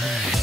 Hey.